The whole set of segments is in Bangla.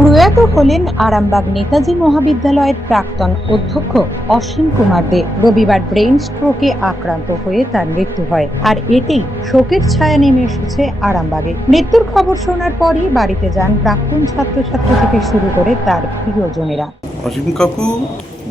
প্রয়াত হলেন আরামবাগ নেতাজি মহাবিদ্যালয়ের প্রাক্তন অধ্যক্ষ অসীম কুমার দে। রবিবার ব্রেন স্ট্রোকে আক্রান্ত হয়ে তার মৃত্যু হয়। আর এতেই শোকের ছায়া নেমে এসেছে আরামবাগে। মৃত্যুর খবর শোনার পরই বাড়িতে যান প্রাক্তন ছাত্রছাত্রী থেকে শুরু করে তার প্রিয়জনেরা। অসীম কাকু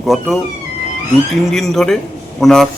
গত দু তিন দিন ধরে ওনার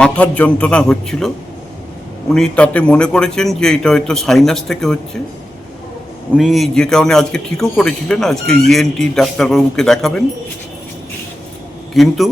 মাথার যন্ত্রণা হচ্ছিল। উনি তাতে মনে করেছেন যে এটা হয়তো সাইনাস থেকে হচ্ছে। উনি যে কারণে আজকে ঠিকও করেছিলেন, আজকে ইএনটি ডাক্তারবাবুকে দেখাবেন। কিন্তু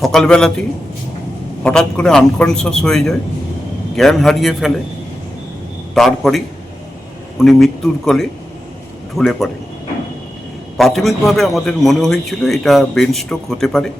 সকালবেলাতেই হঠাৎ করে আনকনসিয়াস হয়ে যায়, জ্ঞান হারিয়ে ফেলে তারপরেই উনি মৃত্যুর কোলে ঢলে পড়েন। প্রাথমিকভাবে আমাদের মনে হয়েছিল এটা ব্রেন স্ট্রোক হতে পারে।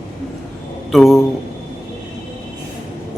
তো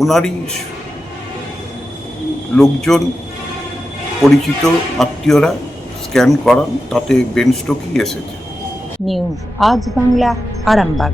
ওনারই লোকজন পরিচিত আত্মীয়রা স্ক্যান করান তাতে ব্রেন স্ট্রোকই এসেছে। নিউজ আজ বাংলা আরামবাগ।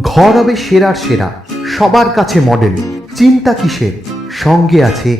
ঘর হবে সেরার সেরা সবার কাছে মডেল চিন্তা কিসের? সঙ্গে আছে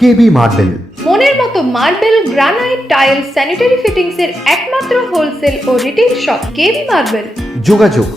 কেবি মার্বেল মনের মতো marble granite tile sanitary fittings এর একমাত্র হোলসেল ও রিটেল শপ কেবি মার্বেল যোগাযোগ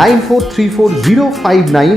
nine four three four zero five nine